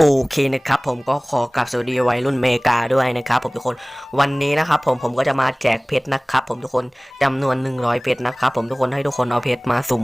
โอเคนะครับผมก็ขอกลับสวัสดีวัยรุ่นเมกาด้วยนะครับผมทุกคนวันนี้นะครับผมผมก็จะมาแจกเพชรนะครับผมทุกคนจำนวน 100 เพชรนะครับผมทุกคนให้ทุกคนเอาเพชรมาสุ่ม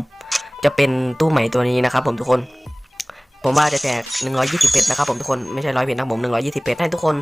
จะเป็นตู้ใหม่ตัวนี้นะครับผมทุกคน ผมว่าจะแจก 120 เพชรนะครับผมทุกคนไม่ใช่ร้อยเพชรนะผม 120 เพชรให้ทุกคน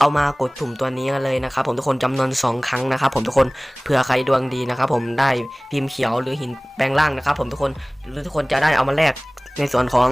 เอามากดถุ่มตัวนี้กันเลยนะครับผมทุกคนจำนวน 2 ครั้งนะครับผมทุกคนเผื่อใครดวงดีนะครับผมได้พิมพ์เขียวหรือหินแปลงร่างนะครับผมทุกคนหรือทุกคนจะได้เอามาแลกในส่วนของ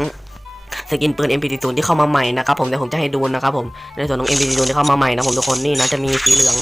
สกินปืน MP40 ที่เข้ามาใหม่นะครับผมเดี๋ยวผมจะให้ดูนะครับผมในส่วนของ MP40 ที่เข้ามาใหม่นะผมทุกคนนี่นะจะมีสีเหลือง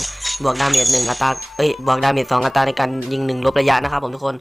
บวกดาเมจหนึ่งอัตราเอ้ยบวกดาเมจสองอัตราในการยิงหนึ่งลบระยะนะครับผมทุกคน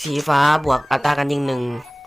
สีฟ้าบวกอัตราการยิงหนึ่ง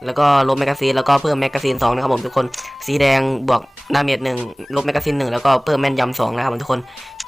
แล้วก็ลบแมกกาซีนแล้วก็เพิ่มแมกกาซีนสองนะครับผมทุกคนสีแดงบวกดาเมจหนึ่งลบแมกกาซีนหนึ่งแล้วก็เพิ่มแม่นยำสองนะครับผมทุกคน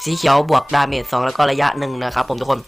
สีเขียวบวกดาเมจสองแล้วก็ระยะหนึ่งนะครับผมทุกคน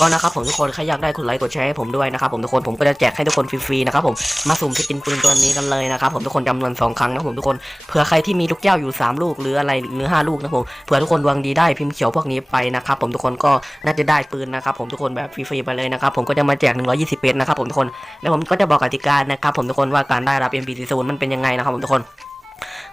ก็นะครับผมทุกคนใครอยากได้กดไลค์กดแชร์ให้ผมด้วยนะครับผมทุกคนผมก็จะแจกให้ทุกคนฟรีๆนะครับผมมาสุ่มสกินปืนตัวนี้กันเลยนะครับผมทุกคนจำนวนสองครั้งนะผมทุกคนเผื่อใครที่มีลูกแก้วอยู่ 3 ลูกหรืออะไรหรือ5ลูกนะผมเผื่อทุกคนดวงดีได้พิมพ์เขียวพวกนี้ไปนะครับผมทุกคนก็น่าจะได้ปืนนะครับผมทุกคนแบบฟรีๆไปเลยนะครับผมก็จะมาแจก 120เพชรนะครับผมทุกคนแล้วผมก็จะบอกกติกานะครับผมทุกคนว่าการได้รับ MP40 มันเป็นยังไงนะครับผมทุกคน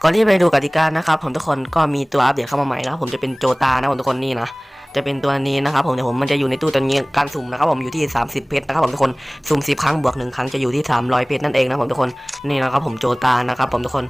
ก่อนที่ไปดูกติกานะครับผมทุกคนก็มีตัวอัปเดตเข้ามาใหม่นะผมจะเป็นโจตานะผมทุกคนนี่นะ จะเป็นตัวนี้นะครับผมเดี๋ยวผมมันจะอยู่ในตู้ตัวนี้การสุ่มนะครับผมอยู่ที่ 30 เพชรนะครับผมทุกคนสุ่ม10 ครั้งบวก 1 ครั้งจะอยู่ที่ 300 เพชรนั่นเองนะผมทุกคนนี่นะครับผมโจตานะครับผมทุกคน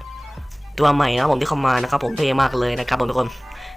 ตัวใหม่นะครับผมที่เข้ามานะครับผมเท่มากเลยนะครับผมทุกคน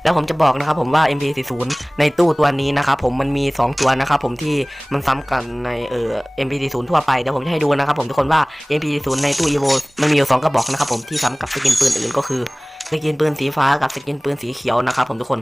แล้วผมจะบอกนะครับผมว่า MP40 ในตู้ตัวนี้นะครับผมมันมี 2 ตัวนะครับผมที่มันซ้ำกันในเอ่อ MP40 ทั่วไปเดี๋ยวผมจะให้ดูนะครับผมทุกคนว่า MP40 ในตู้ EVO มันมีอยู่สองกระบอกนะครับผมที่ซ้ำกับสกินปืนอื่นก็คือสกินปืนสีฟ้ากับสกินปืนสีเขียวนะครับผมทุกคน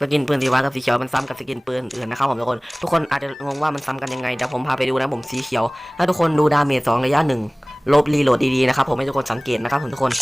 สกินปืนสีฟ้ากับสีเขียวมันซ้ำกับสกินปืนอื่นนะครับผมทุกคน ทุกคนอาจจะงงว่ามันซ้ำกันยังไงเดี๋ยวผมพาไปดูนะผมสีเขียว ถ้าทุกคนดูดาเมจสองระยะหนึ่งลบรีโหลดดีๆนะครับผมให้ทุกคนสังเกตนะครับผมทุกคน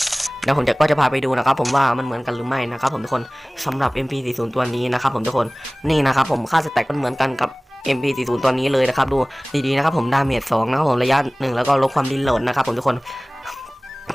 เดี๋ยวผมจะก็จะพาไปดูนะครับผมว่ามันเหมือนกันหรือไม่นะครับผมทุกคนสำหรับ MP40 ตัวนี้นะครับผมทุกคนนี่นะครับผมค่าสแต็กมันเหมือนกันกับ MP40 ตัวนี้เลยนะครับดูดีๆนะครับผมดาเมจสองนะครับผมระยะหนึ่งแล้วก็ลบความรีโหลดนะครับผมทุกคน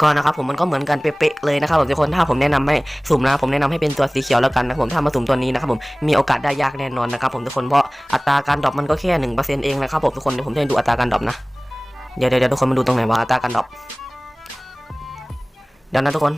ก็นะครับผมมันก็เหมือนกันเป๊ะๆเลยนะครับผมทุกคนถ้าผมแนะนำให้สุ่มนะผมแนะนำให้เป็นตัวสีเขียวแล้วกันนะผมถ้ามาสุ่มตัวนี้นะครับผมมีโอกาสได้ยากแน่นอนนะครับผมทุกคนเพราะอัตราการดรอปมันก็แค่หนึ่งเปอร์เซ็นต์เองนะครับผมทุกคนเดี๋ยวผมจะให้ดูอัตราการดรอปนะเดี๋ยวเดี๋ยวเดี๋ยวทุกคนมาดูตรงไหนว่าอัตราการดรอปเดี๋ยวนะทุกคน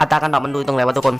อัตราการดรอปมันดูตรงไหนวะทุกคน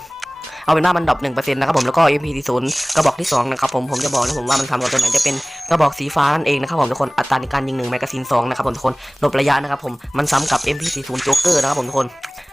เอาเป็นว่ามันดรอปหนึ่งเปอร์เซ็นต์นะครับผมแล้วก็ MP40 กระบอกที่สองนะครับผมผมจะบอกนะผมว่ามันทำกับตัวไหนจะเป็นกระบอกสีฟ้านั่นเองนะครับผมทุกคนอัตราในการยิงหนึ่งแมกกาซีนสองนะครับผมทุกคนลบระยะนะครับผมมันซ้ำกับ MP40 Joker นะครับผมทุกคน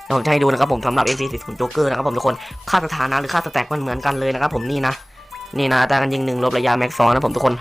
เดี๋ยวผมจะให้ดูนะครับผมสำหรับ MP40 Joker นะครับผมทุกคนค่าสถานะหรือค่าสแต็กมันเหมือนกันเลยนะครับผมนี่นะนี่นะอัตราการยิงหนึ่งลบระยะแม็กซ์สองนะผมทุกคน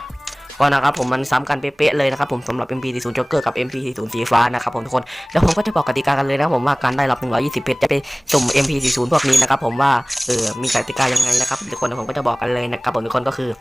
ก็นะครับผมมันซ้ำกันเป๊ะๆเลยนะครับผมสำหรับ MP40 Joker กับ MP40 สีฟ้านะครับผมทุกคนแล้วผมก็จะบอกกติกากันเลยนะผมว่าการได้รับ 120 เพชรจะไปสุ่ม MP40 พวกนี้นะครับผมว่าเออมีกติกายังไงนะครับทุกคนเดี๋ยวผมก็จะบอกกันเลยนะครับผมทุกคนก็คือ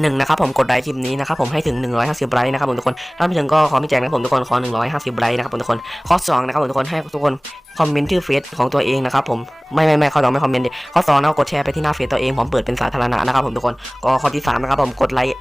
หนึ่งนะครับผมกดไลค์คลิปนี้นะครับผมให้ถึง 150ไลค์นะครับผมทุกคนถ้าไม่ถึงก็ขอไม่แจกนะผมทุกคนขอ 150ไลค์นะครับผมทุกคนข้อสองนะครับผมทุกคนให้ทุกคนคอมเมนต์ชื่อเฟซของตัวเองนะครับผมไม่ไม่ไม่ข้อสองไม่คอมเมนต์ดิข้อสองนะกดแชร์ไปที่หน้าเฟซตัวเองผมเปิดเป็นสาธารณะนะครับผมทุกคนก็ข้อที่สามนะครับผมกดไลค์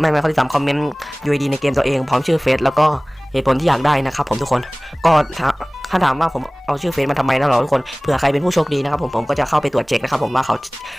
ไม่ไม่ข้อที่สามคอมเมนต์ UID ในเกมตัวเองพร้อมชื่อเฟซแล้วก็เหตุผลที่อยากได้นะครับผมทุกคน ก็ถ้าถ้าถามว่าผมเอาชื่อเฟซมาทำไมนะหรอทุกคนเผื่อใครเป็นผู้โชคดีนะครับผมผมก็จะเข้าไปตรวจเช็คนะครับผมว่าเขา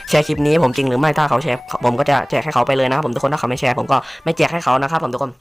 แชร์คลิปนี้ให้ผมจริงหรือไม่ถ้าเขาแชร์ผมก็จะแจกให้เขาไปเลยนะครับผมทุกคนถ้าเขาไม่แชร์ผมก็ไม่แจกให้เขานะครับผมทุกคน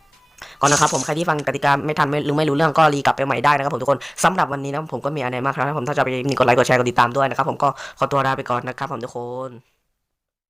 ก่อนนะครับผมใครที่ฟังกติกาไม่ทันไม่หรือไม่รู้เรื่องก็รีกลับไปใหม่ได้นะครับผมทุกคนสำหรับวันนี้นะผมก็มีอะไรมากครับผมถ้าจะไปมีกดไลค์กดแชร์กดติดตามด้วยนะครับผมก็ขอตัวลาไปก่อนนะครับผมทุกคน